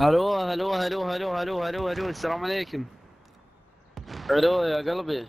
ألو ألو ألو ألو ألو ألو ألو السلام عليكم. ألو يا قلبي.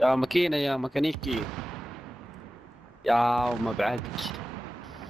يا ماكينة يا ميكانيكي. يا ما بعدك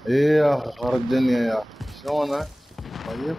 إيه يا أخي آخر الدنيا يا أخي. شلونك؟ طيب؟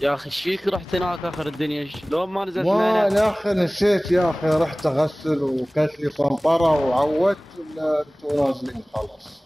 يا أخي إيش فيك؟ رحت هناك آخر الدنيا. شلون ما نزلت ما يا أخي نسيت يا أخي. رحت أغسل وكلت لي وعودت ولا أنتوا نازلين؟ خلاص.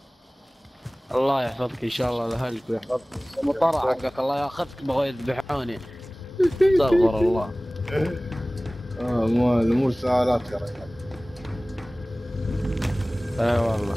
الله يحفظك إن شاء الله لاهلك ويحفظك مطر حقك الله ياخذك بغوا يذبحوني استغفر الله. آه ما الأمور سهالات يا رجال. أي والله.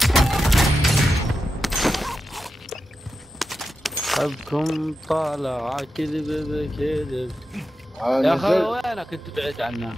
حبكم طالع كذب بكذب. آه، يا أخي وينك أنت بعيد عنا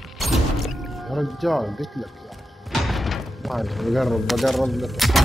يا رجال قلت لك يا ما أدري، بقرب بقرب لك.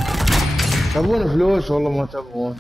تبون فلوس والله ما تبون.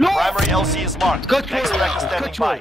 Primary LZ is marked. Standing by.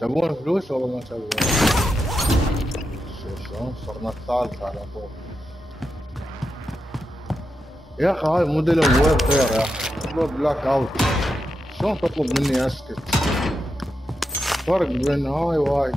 تبون فلوس والله ما تبون. شو- شلون صرنا الثالثة على طول. يا أخي هاي Modern Warfare يا أخي. Blackout. شلون تطلب مني أسكت؟ فرق بين هاي وهاي.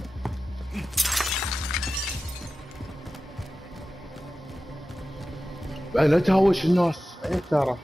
بعدين لا تهوش الناس. أي ترى؟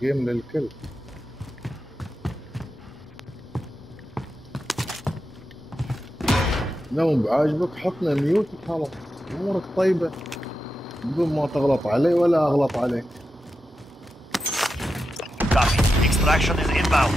جيم للكل. لو بعاجبك؟ حطنا ميوت خلاص أمورك طيبة. بدون ما تغلط علي ولا أغلط عليك. Copy. Extraction is inbound.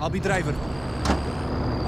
I'll be driver.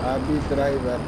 ابي درايفر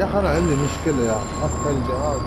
يا أنا عندي مشكلة يا افتح الجهاز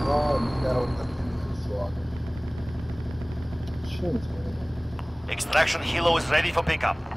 شو نسوي؟ Extraction helo is ready for pickup.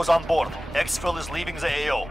cargo's on board. Exfil is leaving the AO.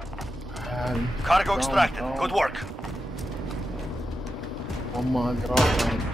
Um, Cargo extracted. Don't. Good work. Oh my god,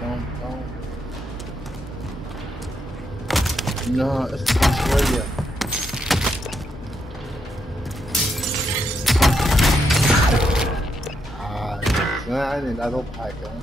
don't, don't. No, it's this. Ah, I need that old pack on.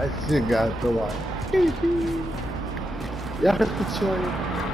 I still got the one. yeah, it's the choice.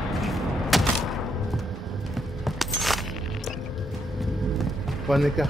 Panuka,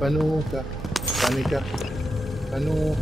panuka, panuka, panuka.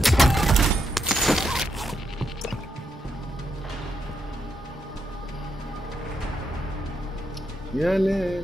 Yale.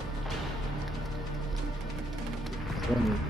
Bueno.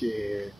し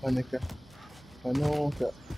Panika. Panika.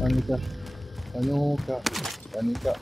بانيكا بانوكا بانيكا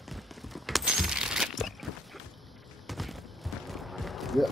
يا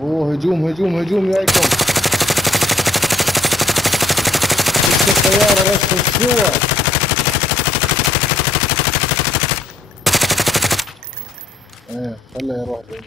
اوه هجوم هجوم هجوم جايكم بس الطيارة بس الصور ايه خله يروح بعيد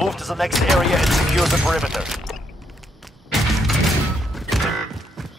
Move to the next area and secure the perimeter.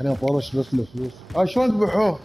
خلينا نطرش بس الفلوس اه شلون ذبحوه؟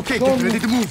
Okay, Go, get move. ready to move.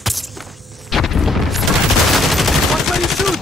Watch where you shoot.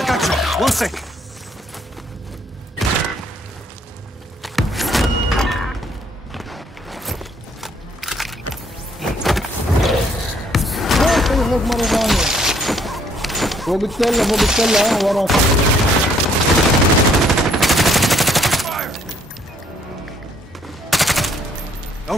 I got you. One sec. ما يخلص مرة ثانية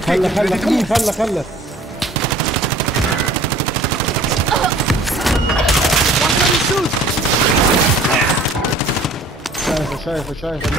Get خله ready to خله move. خله خله Watch where you shoot. شايفه شايفه شايفه.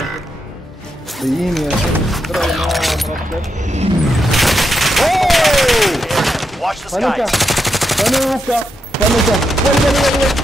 بيجيني يا شيخ. مرتب. فنكة فنكة وين وين وين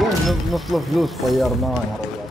وين وين نص الفلوس طيرناه يا رجال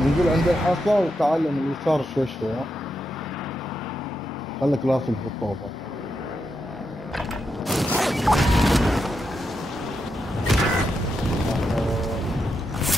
ننزل عند الحصى وتعال من اليسار شوي شوي. خليك راسك في الطوبة.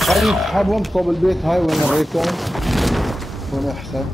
خلينا نسحبهم صوب البيت هاي وين الريكون يكون أحسن؟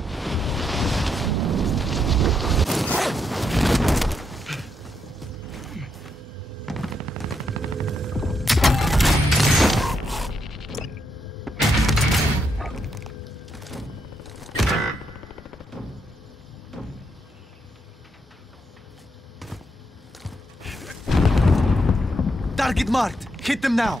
target marked. Hit them now.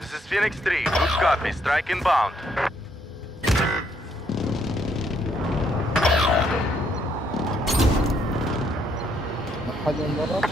This is Phoenix 3. bush got me Strike inbound.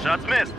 Shots missed.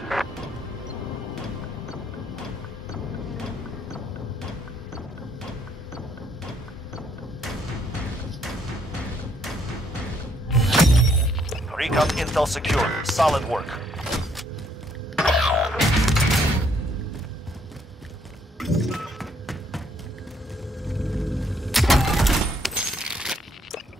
Recon intel secure. Solid work.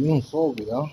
بيون صوبي ها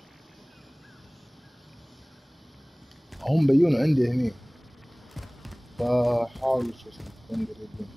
هم بيون عندي هني. فحاول شو اسمه قريبين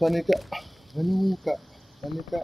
فنوكة فنكة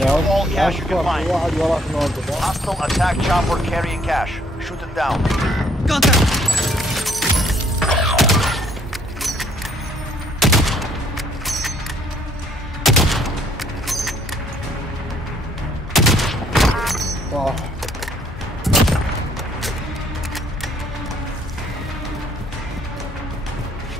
Now, all cash you can find. Hostile attack chopper carrying cash. Shoot it down. Contact!